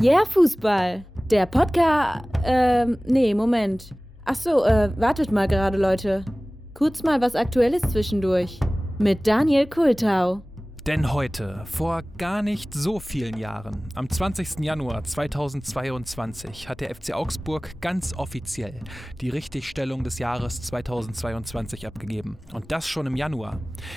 Yeah, Fußball. Der Podcast. Ähm, nee, Moment. Ach so, äh, wartet mal gerade, Leute. Kurz mal was Aktuelles zwischendurch. Mit Daniel Kultau. Denn heute, vor gar nicht so vielen Jahren, am 20. Januar 2022, hat der FC Augsburg ganz offiziell die Richtigstellung des Jahres 2022 abgegeben. Und das schon im Januar.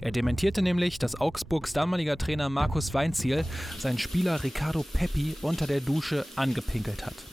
Er dementierte nämlich, dass Augsburgs damaliger Trainer Markus Weinziel seinen Spieler Ricardo Peppi unter der Dusche angepinkelt hat.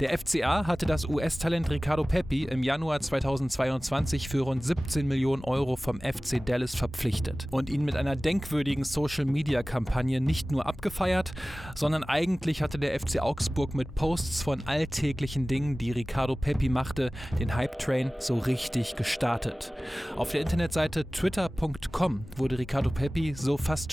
Der FCA hatte das US-Talent Ricardo Pepi im Januar 2022 für rund 17 Millionen Euro vom FC Dallas verpflichtet und ihn mit einer denkwürdigen Social-Media-Kampagne nicht nur abgefeiert, sondern eigentlich hatte der FC Augsburg mit Posts von alltäglichen Dingen, die Ricardo Pepi machte, den Hype-Train so richtig gestartet. Auf der Internetseite twitter.com wurde Ricardo Pepi so fast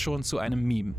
schon zu einem Meme.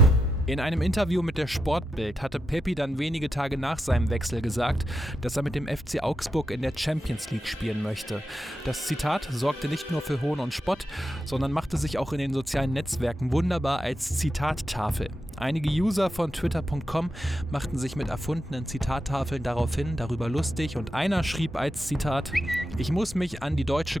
In einem Interview mit der Sportbild hatte Pepi dann wenige Tage nach seinem Wechsel gesagt, dass er mit dem FC Augsburg in der Champions League spielen möchte. Das Zitat sorgte nicht nur für Hohn und Spott, sondern machte sich auch in den sozialen Netzwerken wunderbar als Zitattafel. Einige User von twitter.com machten sich mit erfundenen Zitattafeln daraufhin darüber lustig und einer schrieb als Zitat: Ich muss mich an die deutsche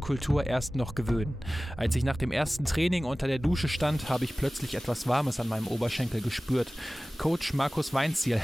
Kultur erst noch gewöhnen. Als ich nach dem ersten Training unter der Dusche stand, habe ich plötzlich etwas Warmes an meinem Oberschenkel gespürt. Coach Markus Weinziel.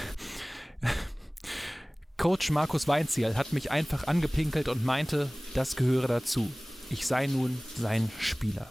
Coach Markus Weinziel hat mich einfach angepinkelt und meinte, das gehöre dazu. Ich sei nun sein Spieler.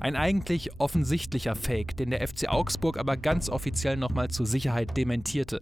Ein eigentlich offensichtlicher Fake, den der FC Augsburg aber ganz offiziell nochmal zur Sicherheit dementierte.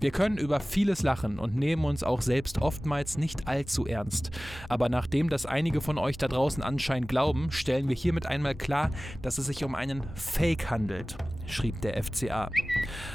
Wir können über vieles lachen und nehmen uns auch selbst oftmals nicht allzu ernst. Aber nachdem das einige von euch da draußen anscheinend glauben, stellen wir hiermit einmal klar, dass es sich um einen Fake handelt, schrieb der FCA.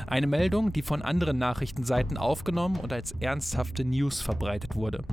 Eine Meldung, die von anderen Nachrichtenseiten aufgenommen und als ernsthafte News verbreitet wurde.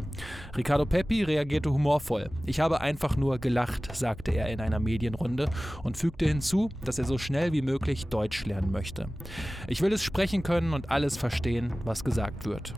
Ricardo Peppi reagierte humorvoll. Ich habe einfach nur gelacht, sagte er in einer Medienrunde Runde und fügte hinzu, dass er so schnell wie möglich Deutsch lernen möchte. Ich will es sprechen können und alles verstehen, was gesagt wird.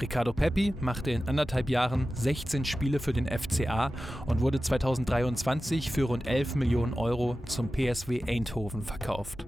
Ricardo Peppi machte in anderthalb Jahren 16 Spiele für den FCA und wurde 2023 für rund 11 Millionen Euro zum PSW Eindhoven verkauft.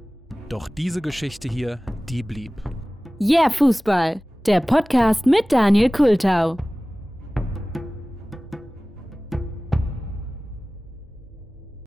Doch diese Geschichte hier, die blieb. Yeah, Fußball, der Podcast mit Daniel Kultau.